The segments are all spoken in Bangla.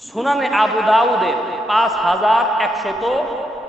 সুনানে আবু দাউদের পাঁচ হাজার একশত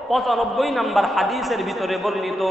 পঁচানব্বই নম্বর হাদিসের ভিতরে বর্ণিত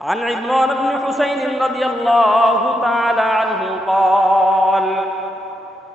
عن عمران بن حسين رضي الله تعالى عنه قال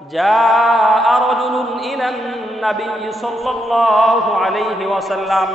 جاء رجل إلى النبي صلى الله عليه وسلم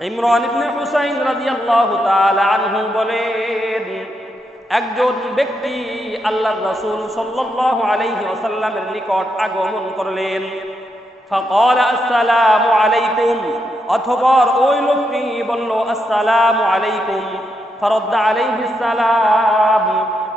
ইমরান ইবনে হুসাইন রাদিয়াল্লাহু তাআলা আনহু বলেন একজন ব্যক্তি আল্লাহ রসুল সাল্লাহ আলাইহি আসাল্লামের নিকট আগমন করলেন। ফকল, আসসালাম আলাইকুম। অথবর ওই লোকটি বলল, আসসালাম আলাইকুম। ফরদ্দা আলাইহি সালাম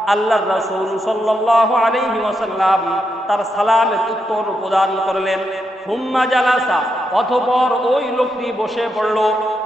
আল্লাহর রসুল সাল্লাহ আলাইহি ওয়াসাল্লাম তার সালামের উত্তর প্রদান করলেন। হুম্মা জালাসা অথপর ওই লোকটি বসে পড়ল।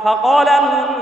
ফকল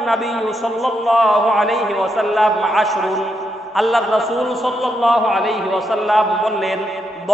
নবী সাল্লাহ আলাইহি ওয়াসাল্লাম আশরুন। আল্লাহ রসুল সাল্লাহ আলহি ওয়াসাল্লাম বললেন,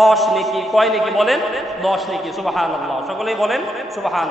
দশ নেকি, কয় নেকি বলেন? দশ নেকি সুবাহান আল্লাহ সকলেই বলেন সুবাহান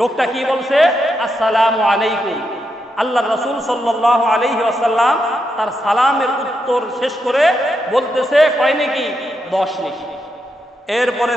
লোকটা কি বলছে? আসসালাম আলাইকুম। আল্লাহ রসুল সাল্লাহ আলহি আসাল্লাম তার সালামের উত্তর শেষ করে বলতেছে, কয় নেকি? দশ নেকি। এরপরে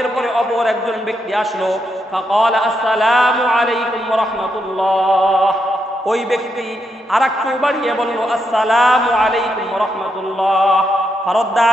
এরপরে অপর একজন ব্যক্তি আসলো আসসালামু আলাইকুম রহমতুল্লাহ। ওই ব্যক্তি আর একটু বাড়িয়ে বলল, আসসালামু আলাইকুম রহমতুল্লাহ। ফরদ্দা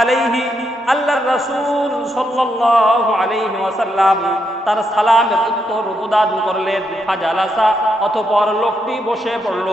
আল্লাহর রাসূল সাল্লাল্লাহু আলাইহি ওয়াসাল্লাম তার সালামের উত্তর প্রদান করলেন, ফাজালাসা, অতঃপর লোকটি বসে পড়ল।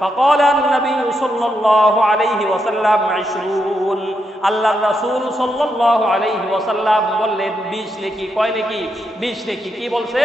ফাকালান নবী সাল্লাল্লাহু আলাইহি ওয়াসাল্লাম 20 আল্লাহর রাসূল সাল্লাল্লাহু আলাইহি ওয়াসাল্লাম বললেন 20 নেকি কয় নেকি 20 নেকি কি বলছে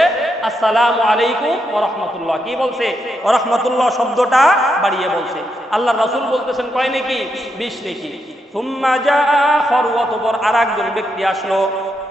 আসসালামু আলাইকুম ওয়া রাহমাতুল্লাহ কি বলছে ওয়া রাহমাতুল্লাহ শব্দটা বাড়িয়ে বলছে আল্লাহর রাসূল বলতেছেন কয় নেকি 20 নেকি ثم جاء آخر অতঃপর আরেকজন ব্যক্তি আসলো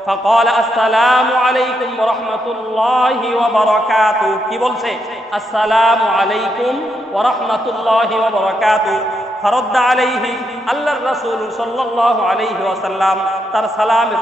فقال السلام عليكم ورحمة الله وبركاته কি বলছে السلام عليكم ورحمة الله وبركاته ফারদ্দা আল্লাহর রাসূল সাল্লাল্লাহু আলাইহি ওয়াসাল্লাম তার সালামের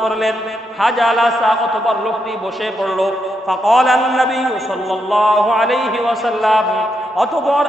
করলেন। হাজালা সা অতঃপর লোকটি বসে পড়ল। ফাকাল আন-নবী সাল্লাল্লাহু আলাইহি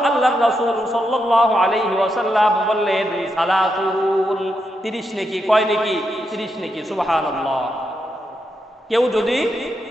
আল্লাহর রাসূল সাল্লাল্লাহু আলাইহি ওয়াসাল্লাম বললেন, সালাতুন 30 নেকি, কয় নেকি? 30 নেকি, সুবহানাল্লাহ। কেউ যদি,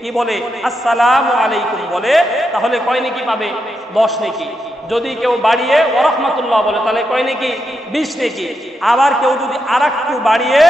কি বলে, আসসালামু আলাইকুম বলে, তাহলে কয় নেকি পাবে? 10 নেকি। যদি কেউ বাড়িয়ে ওরহমাতুল্লাহ বলে, তাহলে কয় নেকি? 20 নেকি। আবার কেউ যদি আর একটু বাড়িয়ে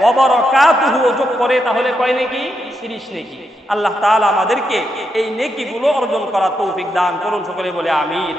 ওয়াবারাকাতুহু যোগ করে, তাহলে কয় নেকি? 30 নেকি। আল্লাহ তাআলা আমাদেরকে এই নেকিগুলো অর্জন করার তৌফিক দান করুন, সকলে বলে আমিন।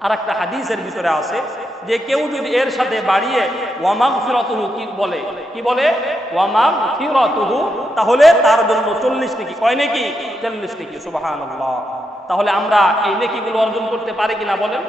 আর একটা হাদিসের ভিতরে আছে যে কেউ যদি এর সাথে বাড়িয়ে ওয়ামাগ ফিরতুহু কি বলে? কি বলে? ওয়ামাগ ফিরতুহু তাহলে তার জন্য চল্লিশ নাকি। কয় নাকি? চল্লিশ নাকি, সুবহানাল্লাহ। তাহলে আমরা এই নেকিগুলো অর্জন করতে পারি কিনা বলেন?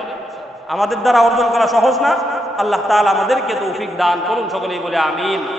আমাদের দ্বারা অর্জন করা সহজ না? আল্লাহ তাআলা আমাদেরকে তৌফিক দান করুন, সকলেই বলে আমিন।